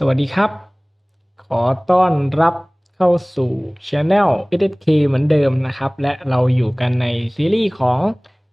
สวัสดีครับ ขอต้อนรับเข้าสู่ Channel SSK เหมือนเดิมนะครับ และเราอยู่กันในซีรีส์ของ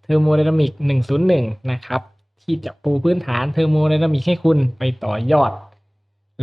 Thermodynamic 101 นะครับ ที่จะปูพื้นฐาน Thermodynamic ให้คุณไปต่อยอด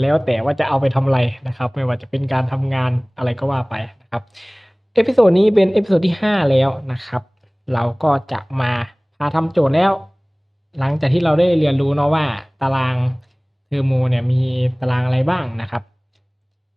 แล้วแต่ว่าจะเอาไปทำอะไรนะครับ ไม่ว่าจะเป็นการทำงานอะไรก็ว่าไปนะครับเอพิโซดนี้เป็นเอพิโซดที่ 5 แล้วนะครับ เราก็จะมาพาทำโจทย์แล้ว หลังจากที่เราได้เรียนรู้เนาะว่าตาราง เทอร์โมเนี่ยมีตารางอะไรบ้างนะครับ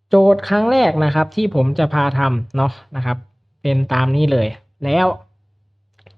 โจทย์ครั้งแรกนะครับที่ผมจะพาทำเนาะนะครับ เป็นตามนี้เลย แล้ว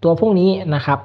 ตัวพวกนี้นะครับ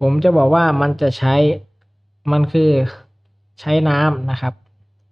ผมจะบอกว่ามันจะใช้มันคือใช้น้ำนะครับ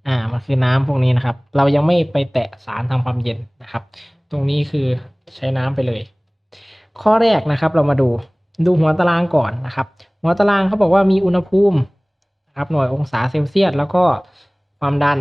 อ่ามันคือน้ำพวกนี้นะครับ เรายังไม่ไปแตะสารทำความเย็นนะครับ ตรงนี้คือใช้น้ำไปเลย ข้อแรกนะครับเรามาดูดูหัวตารางก่อนนะครับ หัวตารางเขาบอกว่ามีอุณหภูมิ นะครับหน่วยองศาเซลเซียสแล้วก็ความดัน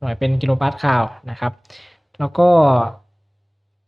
หน่วยเป็นกิโลปาสคาลนะครับ แล้วก็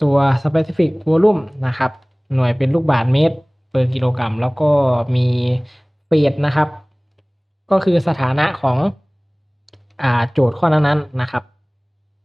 ตัว specific volume นะครับ หน่วยเป็นลูกบาศก์เมตร per กิโลกรัม แล้วก็มีเฟสนะครับ ก็คือสถานะของอโจทย์ข้อนั้นๆนะครับ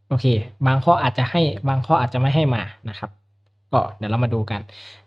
โอเค บางข้ออาจจะให้บางข้ออาจจะไม่ให้มานะครับ ก็เดี๋ยวเรามาดูกัน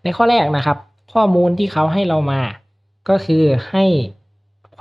ในข้อแรกนะครับ ข้อมูลที่เขาให้เรามา ก็คือให้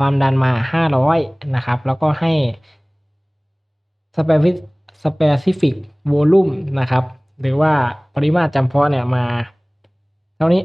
ความดันมา 500 นะครับ แล้วก็ให้ specific specific volume นะครับ หรือว่าปริมาตรจำเพาะเนี่ยมา เท่านี้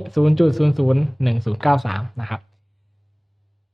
0.001093 นะครับ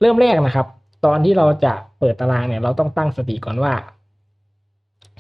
เริ่มแรกนะครับ ตอนที่เราจะเปิดตารางเนี่ย เราต้องตั้งสติก่อนว่า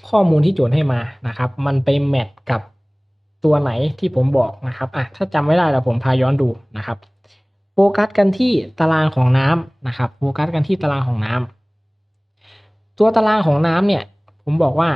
ข้อมูลที่โจทย์ให้มานะครับ มันไปแมทกับตัวไหนที่ผมบอกนะครับอะถ้าจำไม่ได้เดี๋ยวผมพาย้อนดูนะครับ โฟกัสกันที่ตารางของน้ำนะครับโฟกัสกันที่ตารางของน้ำตัวตารางของน้ำเนี่ยผมบอกว่า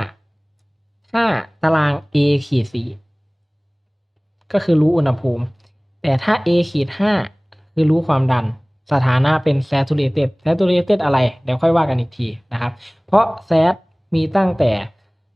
ถ้าตาราง a ขีดสีก็คือรู้อุณหภูมิ แต่ถ้า a ขีดห้าคือรู้ความดัน สถานะเป็น saturated saturated อะไร เดี๋ยวค่อยว่ากันอีกทีนะครับ เพราะ sat มีตั้งแต่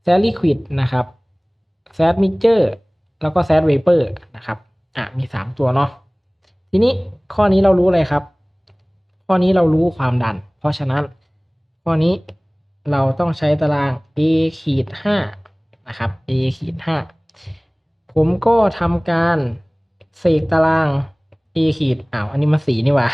sat liquid นะครับ sat mixture แล้วก็ sat vapor นะครับ อะ มีสามตัวเนาะ ทีนี้ข้อนี้เรารู้อะไรครับ ข้อนี้เรารู้ความดัน เพราะฉะนั้น ข้อนี้เราต้องใช้ตาราง a ขีดห้านะครับ a ขีดห้าผมก็ทำการเสกตาราง a ขีดอ้าวอันนี้มาสีนี่หว่า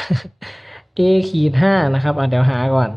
a ขีดห้านะครับอะเดี๋ยวหาก่อน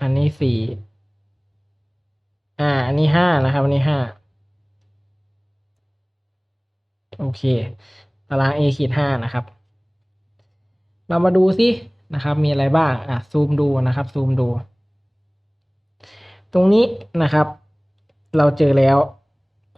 อันนี้สี่อ่า อันนี้ห้านะครับ อันนี้ห้าโอเค ตาราง a ขีดห้านะครับ เรามาดูสินะครับ มีอะไรบ้าง อะ ซูมดูนะครับ ซูมดู ตรงนี้นะครับ เราเจอแล้ว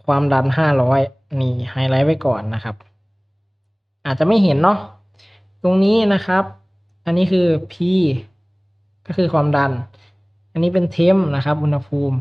ความดันห้าร้อยนี่ไฮไลท์ไว้ก่อนนะครับ อาจจะไม่เห็นเนาะ ตรงนี้นะครับ อันนี้คือ P ก็คือความดัน อันนี้เป็นเทมนะครับ อุณหภูมิ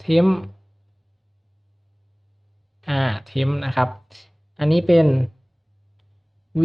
เทม อ่าเทมนะครับ อันนี้เป็น V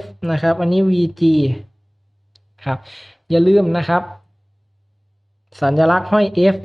F นะครับ อันนี้ VG ครับ อย่าลืมนะครับ สัญลักษณ์ห้อย F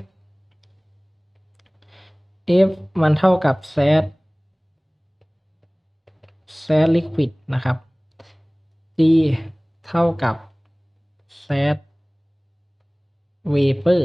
F มันเท่ากับ Z Z liquid นะครับ G เท่ากับ Z vapor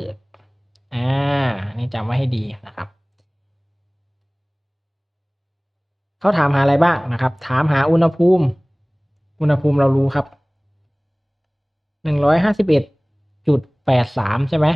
อ่า นี่จำไว้ให้ดีนะครับ เขาถามหาอะไรบ้างนะครับ ถามหาอุณหภูมิ อุณหภูมิเรารู้ครับหนึ่งร้อยห้าสิบเอ็ดจุดแปดสามใช่ไหม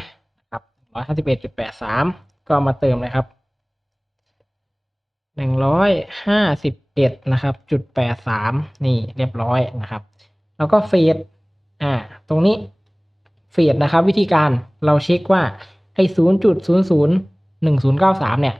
ครับร้อยห้าสิบเอ็ดจุดแปดสามก็มาเติมเลยครับหนึ่งร้อยห้าสิบเอ็ดนะครับจุดแปดสามนี่เรียบร้อยนะครับ แล้วก็เฟสอ่า ตรงนี้เฟสนะครับ วิธีการเราเช็คว่าไอ้ศูนย์จุดศูนย์ศูนย์หนึ่งศูนย์เก้าสามเนี่ย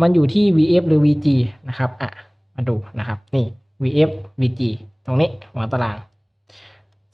มันอยู่ที่ VF หรือ VG นะครับอะมาดูนะครับนี่ VF VG ตรงนี้หัวตาราง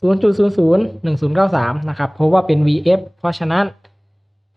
0.001093 นะครับเพราะว่าเป็น VF เพราะฉะนั้น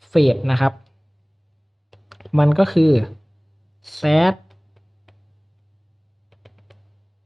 เฟสนะครับ มันก็คือ Sat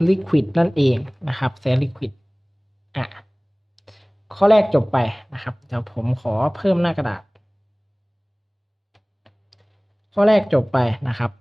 liquid นั่นเองนะครับ Sat liquid อะข้อแรกจบไปนะครับ เดี๋ยวผมขอเพิ่มหน้ากระดาษ ข้อแรกจบไปนะครับ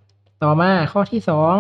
ต่อมาข้อที่สอง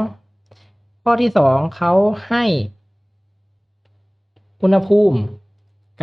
ข้อที่สองเขาให้อุณหภูมิ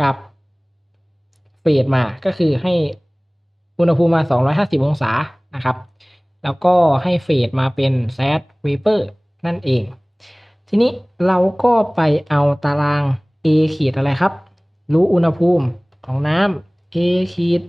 กับเฟสมาก็คือให้อุณหภูมิมา 250 องศานะครับ แล้วก็ให้เฟสมาเป็นแซดเวเปอร์นั่นเอง ทีนี้เราก็ไปเอาตาราง A ขีดอะไรครับ รู้อุณหภูมิของน้ำ A ขีด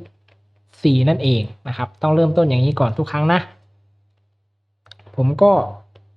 4 นั่นเองนะครับ ต้องเริ่มต้นอย่างนี้ก่อนทุกครั้งนะ ผมก็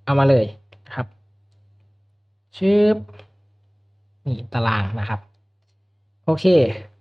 เอามาเลยนะครับชืบนี่ตารางนะครับ โอเค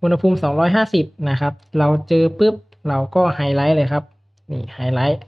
อุณหภูมิ 250 นะครับ เราเจอปุ๊บ เราก็ไฮไลท์เลยครับ นี่ไฮไลท์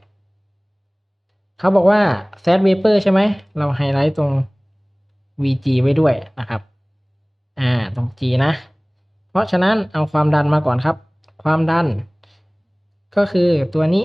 เขาบอกว่า set vapor ใช่ไหม เราไฮไลท์ตรง VG ไว้ด้วยนะครับ อ่า ตรง G นะ เพราะฉะนั้นเอาความดันมาก่อนครับ ความดัน ก็คือตัวนี้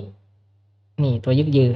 นี่ตัวยึกยือ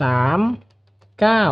สามเก้า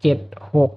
เจ็ดหก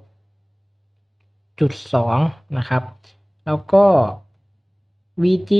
จุดสองนะครับ แล้วก็ VG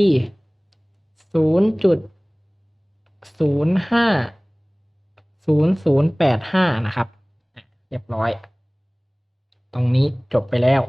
ศูนย์จุดศูนย์ห้าศูนย์ศูนย์แปดห้านะครับ เรียบร้อย ตรงนี้จบไปแล้ว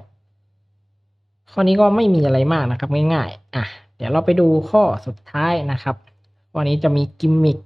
ข้อนี้ก็ไม่มีอะไรมากนะครับ ง่ายๆ อะ เดี๋ยวเราไปดูข้อสุดท้ายนะครับข้อนี้จะมีกิมมิค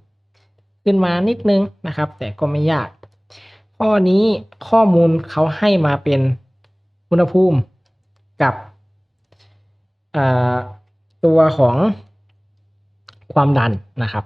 ขึ้นมานิดนึงนะครับ แต่ก็ไม่ยาก ข้อนี้ข้อมูลเขาให้มาเป็นอุณหภูมิกับตัวของความดันนะครับ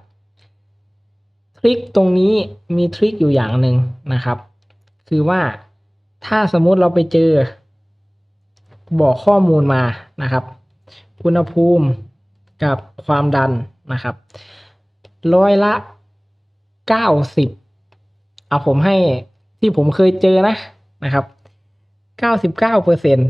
ทริคตรงนี้มีทริคอยู่อย่างหนึ่งนะครับ คือว่าถ้าสมมุติเราไปเจอบอกข้อมูลมานะครับ อุณหภูมิกับความดันนะครับ ร้อยละเก้าสิบเอาผมให้ที่ผมเคยเจอนะนะครับเก้าสิบเก้าเปอร์เซ็นต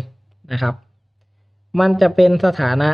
นะครับ มันจะเป็นสถานะ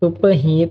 ซูเปอร์ฮีท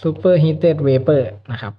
ซูเปอร์ฮีเต็ดเวเปอร์นะครับ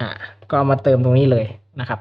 อะ ก็มาเติมตรงนี้เลยนะครับ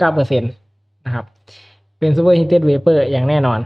99%นะครับ เป็น Super Heated Vapor อย่างแน่นอน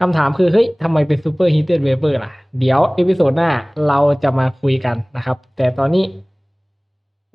คำถามคือเฮ้ยทำไมเป็น Super Heated Vapor ล่ะ เดี๋ยวเอพิโซดหน้าเราจะมาคุยกันนะครับ แต่ตอนนี้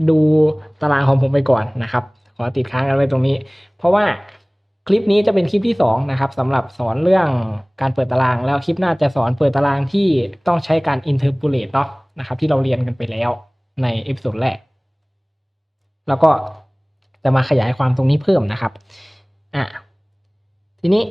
ดูตารางของผมไปก่อนนะครับ ขอติดค้างกันไว้ตรงนี้ เพราะว่าคลิปนี้จะเป็นคลิปที่สองนะครับสำหรับสอนเรื่องการเปิดตาราง แล้วคลิปหน้าจะสอนเปิดตารางที่ต้องใช้การ interpolate เนาะนะครับ ที่เราเรียนกันไปแล้วในเอพิโซดแรก แล้วก็จะมาขยายความตรงนี้เพิ่มนะครับ อะทีนี้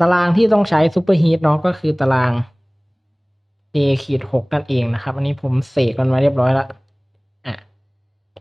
ตารางที่ต้องใช้ซูเปอร์ฮีทเนาะก็คือตาราง A ขีดหกนั่นเองนะครับ อันนี้ผมเสกมันมาเรียบร้อยแล้วอะ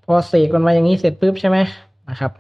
พอเสกมันมาอย่างนี้เสร็จปุ๊บใช่ไหมนะครับ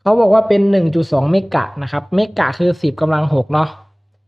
เขาบอกว่าเป็นหนึ่งจุดสองเมกะนะครับ เมกะคือสิบกำลังหกเนาะ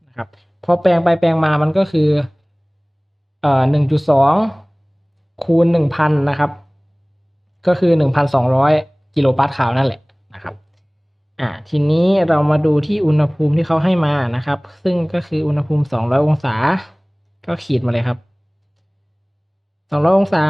นะครับ พอแปลงไปแปลงมามันก็คือเอ่อหนึ่งจุดสองคูณหนึ่งพันนะครับ ก็คือหนึ่งพันสองร้อยกิโลปาสคาลนั่นแหละ นะครับอ่าทีนี้เรามาดูที่อุณหภูมิที่เขาให้มานะครับ ซึ่งก็คืออุณหภูมิสองร้องศา ก็ขีดมาเลยครับสองร้อยองศา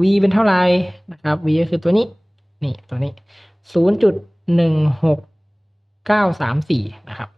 v เป็นเท่าไหร่นะครับ v ก็คือตัวนี้ นี่ตัวนี้ศูนย์จุดหนึ่งหกเก้าสามสี่นะครับ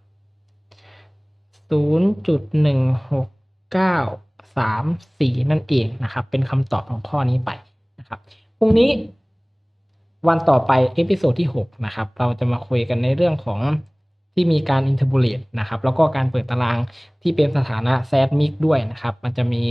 ศูนย์จุดหนึ่งหกเก้าสามสี่นั่นเองนะครับ เป็นคำตอบของข้อนี้ไปนะครับพรุ่งนี้ วันต่อไปเอพิโซดที่ 6 นะครับ เราจะมาคุยกันในเรื่องของที่มีการอินเทอร์บูเลตนะครับ แล้วก็การเปิดตารางที่เป็นสถานะแซดมิกด้วยนะครับ มันจะมี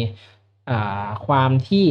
ความที่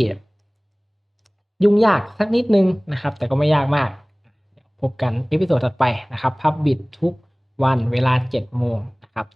ยุ่งยากสักนิดนึงนะครับ แต่ก็ไม่ยากมาก พบกันเอพิโซดถัดไปนะครับพับบิดทุกวันเวลา7โมงนะครับ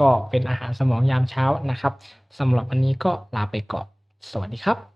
ก็เป็นอาหารสมองยามเช้านะครับสำหรับวันนี้ก็ลาไปก่อน สวัสดีครับ